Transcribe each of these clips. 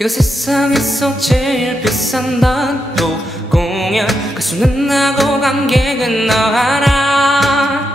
이거 세상에서 제일 비싼 단도 공연. 가수는 나고 관객은 너 하나.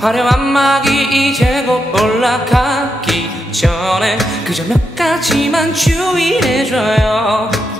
화려한 막이 이제 곧 올라가기 전에 그저 몇 가지만 주의해줘요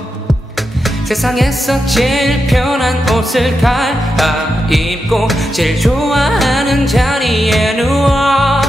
세상에서 제일 편한 옷을 갈아입고 제일 좋아하는 자리에 누워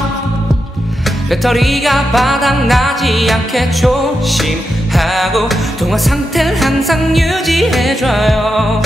배터리가 바닥나지 않게 조심하고 통화 상태를 항상 유지해줘요.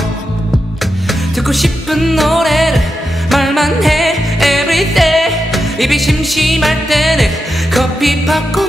듣고 싶은 노래를 말만 해. Everyday. 입이 심심할 때는 커피 팝콘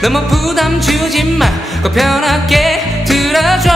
너무 부담 주지 말고 편하게 들어줘.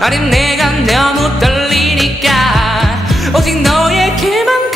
아님 내가 너무 떨리니까. 오직 너에게만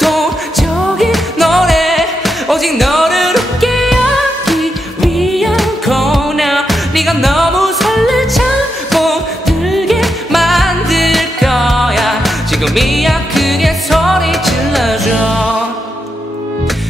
감동적인 노래. 오직 너를 웃게 하기 위한 코너. 네가 너무 설레자고 들게 만들 거야. 지금이야 크게 소리 질러줘.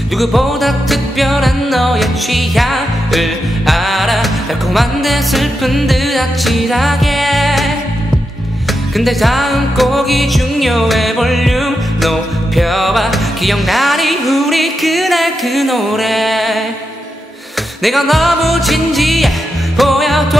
누구보다 특별한 너의 취향 을 알아. 달콤한데 슬픈 듯 아찔하게. 근데 다음 곡이 중요해. 볼륨 높여봐. 기억나니? 우리 그날 그 노래. 내가 너무 진지해. 보여도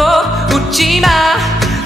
웃지마.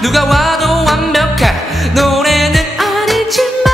누가 와도 완벽한 노래는 아니지만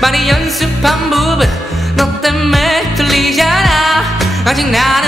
많이 연습한 부분 너 때문에 들리잖아. 아직 나는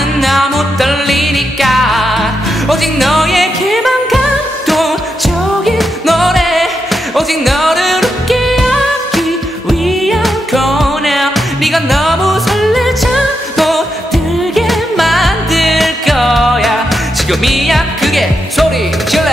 오직 너를 웃게 하기 위한 코너 네가 너무 설레자고 들게 만들 거야. 지금이야 크게 소리 질러.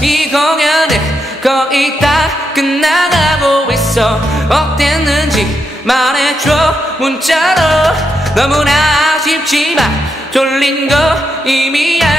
이 공연은 거의 다 끝나가고 있어. 어땠는지 말해줘 문자로. 너무나 아쉽지만 돌린 거 이미 알고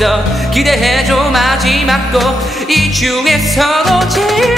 있어. 기대해줘 마지막 곡이 중에서도 제일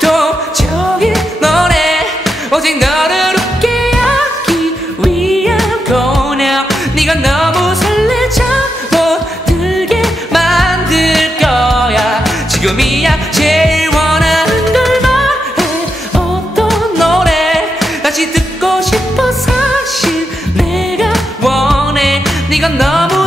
감동적인 노래 오직 너를 웃게 하기 위한 코너 네가 너무 설레자고 들게 만들 거야. 지금이야 제일 원하는 걸 말해. 어떤 노래 다시 듣고 싶어. 사실 내가 원해. 네가 너무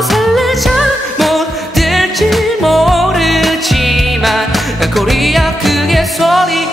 소리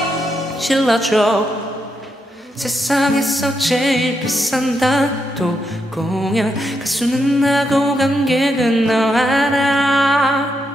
질러줘. 세상에서 제일 비싼 단도 공연. 가수는 나고 관객은 너 하나